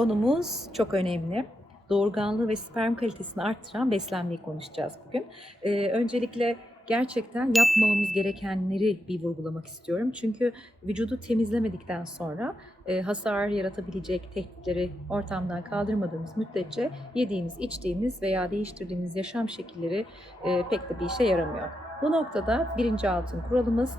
Konumuz çok önemli. Doğurganlığı ve sperm kalitesini arttıran beslenmeyi konuşacağız bugün. Ee, öncelikle gerçekten yapmamamız gerekenleri bir vurgulamak istiyorum. Çünkü vücudu temizlemedikten sonra e, hasar yaratabilecek tehditleri ortamdan kaldırmadığımız müddetçe yediğimiz, içtiğimiz veya değiştirdiğimiz yaşam şekilleri e, pek de bir işe yaramıyor. Bu noktada birinci altın kuralımız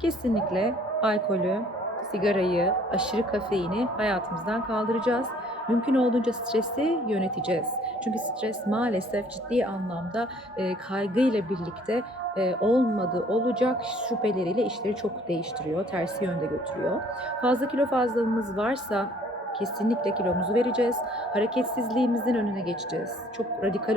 kesinlikle alkolü, sigarayı, aşırı kafeini hayatımızdan kaldıracağız. Mümkün olduğunca stresi yöneteceğiz. Çünkü stres maalesef ciddi anlamda e, kaygıyla birlikte e, olmadı olacak şüpheleriyle işleri çok değiştiriyor, tersi yönde götürüyor. Fazla kilo fazlalığımız varsa kesinlikle kilomuzu vereceğiz. Hareketsizliğimizin önüne geçeceğiz. Çok radikal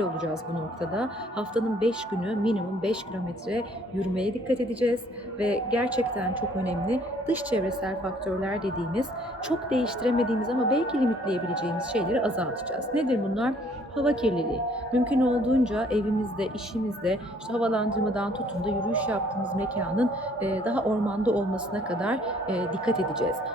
olacağız bu noktada. Haftanın 5 günü minimum 5 kilometre yürümeye dikkat edeceğiz ve gerçekten çok önemli dış çevresel faktörler dediğimiz çok değiştiremediğimiz ama belki limitleyebileceğimiz şeyleri azaltacağız. Nedir bunlar? Hava kirliliği. Mümkün olduğunca evimizde, işimizde, işte havalandırmadan tutun da yürüyüş yaptığımız mekanın e, daha ormanda olmasına kadar e, dikkat edeceğiz.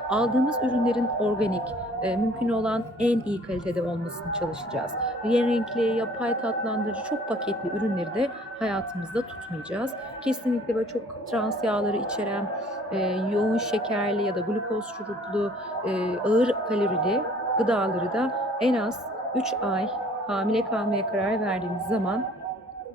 Aldığımız ürünlerin organik, e, mümkün olan en iyi kalitede olmasını çalışacağız. Renkli, yapay tatlandırıcı, çok paketli ürünleri de hayatımızda tutmayacağız. Kesinlikle böyle çok trans yağları içeren, e, yoğun şekerli ya da glukoz şuruplu, e, ağır kalorili gıdaları da en az 3 ay hamile kalmaya karar verdiğimiz zaman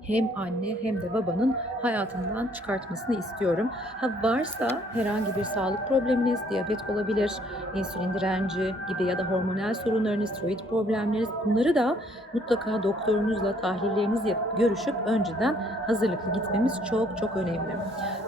hem anne hem de babanın hayatından çıkartmasını istiyorum. Ha varsa herhangi bir sağlık probleminiz, diyabet olabilir, insülin direnci gibi ya da hormonal sorunlarınız, tiroid problemleriniz bunları da mutlaka doktorunuzla tahlillerinizi yapıp görüşüp önceden hazırlıklı gitmemiz çok çok önemli.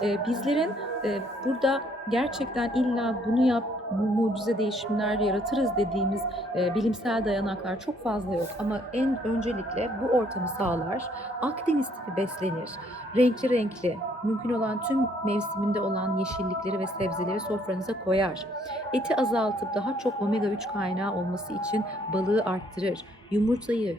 Ee, bizlerin e, burada gerçekten illa bunu yap mucize değişimler yaratırız dediğimiz e, bilimsel dayanaklar çok fazla yok ama en öncelikle bu ortamı sağlar. Akdeniz tipi beslenir. Renkli renkli, mümkün olan tüm mevsiminde olan yeşillikleri ve sebzeleri sofranıza koyar. Eti azaltıp daha çok omega 3 kaynağı olması için balığı arttırır. Yumurtayı,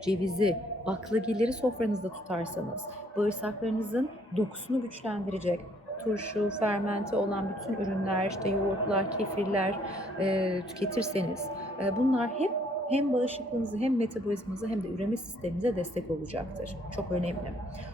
cevizi, baklagilleri sofranızda tutarsanız bağırsaklarınızın dokusunu güçlendirecek, turşu, fermente olan bütün ürünler, işte yoğurtlar, kefirler e, tüketirseniz e, bunlar hep hem bağışıklığınızı hem metabolizmanızı hem de üreme sisteminize destek olacaktır. Çok önemli.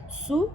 Su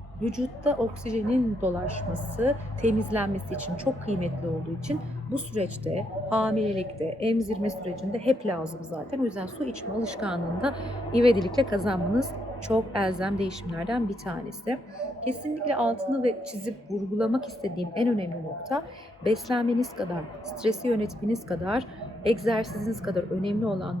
vücutta oksijenin dolaşması, temizlenmesi için çok kıymetli olduğu için bu süreçte, hamilelikte, emzirme sürecinde hep lazım zaten. O yüzden su içme alışkanlığını da ivedilikle kazanmanız çok elzem değişimlerden bir tanesi. Kesinlikle altını ve çizip vurgulamak istediğim en önemli nokta beslenmeniz kadar, stresi yönetmeniz kadar, egzersiziniz kadar önemli olan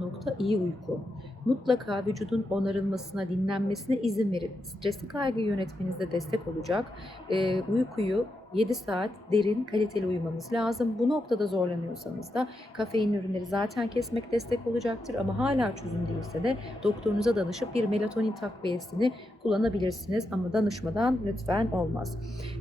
nokta iyi uyku. Mutlaka vücudun onarılmasına, dinlenmesine izin verin. Stresli kaygı yönetmenizde destek olacak. Ee, uykuyu 7 saat derin, kaliteli uyumanız lazım. Bu noktada zorlanıyorsanız da kafein ürünleri zaten kesmek destek olacaktır ama hala çözüm değilse de doktorunuza danışıp bir melatonin takviyesini kullanabilirsiniz ama danışmadan lütfen olmaz.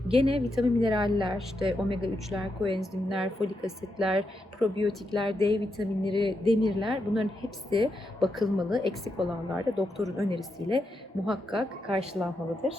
Gene vitamin mineraller, işte omega 3'ler, koenzimler, folik asitler, probiyotikler, D vitaminleri, demirler bunların hepsi bakılmalı. Eksik olanlar doktorun önerisiyle muhakkak karşılanmalıdır.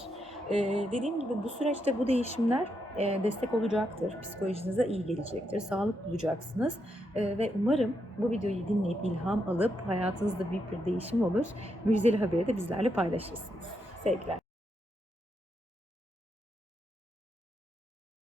Ee, dediğim gibi bu süreçte bu değişimler e, destek olacaktır. Psikolojinize iyi gelecektir. Sağlık bulacaksınız. E, ve umarım bu videoyu dinleyip ilham alıp hayatınızda büyük bir değişim olur. Müjdeli haberi de bizlerle paylaşırsınız. Sevgiler.